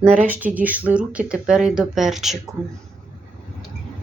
Нарешті дійшли руки, тепер і до перчику.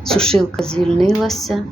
Сушилка звільнилася.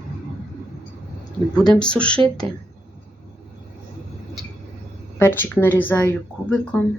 І будемо сушити. Перчик нарізаю кубиком,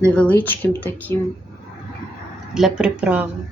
невеличким таким для приправи.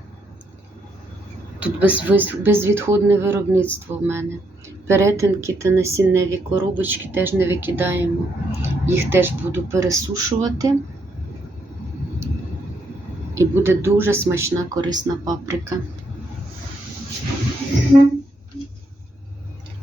Тут без, без, безвідходне виробництво в мене. Перетинки та насінневі коробочки теж не викидаємо. Їх теж буду пересушувати. І буде дуже смачна корисна паприка.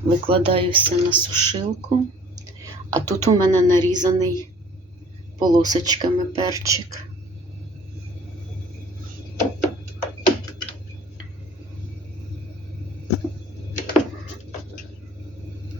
Викладаю все на сушилку. А тут у мене нарізаний полосочками перчик.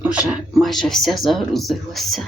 Уже майже вся загрузилася.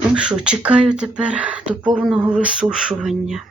Ну що, чекаю тепер до повного висушування.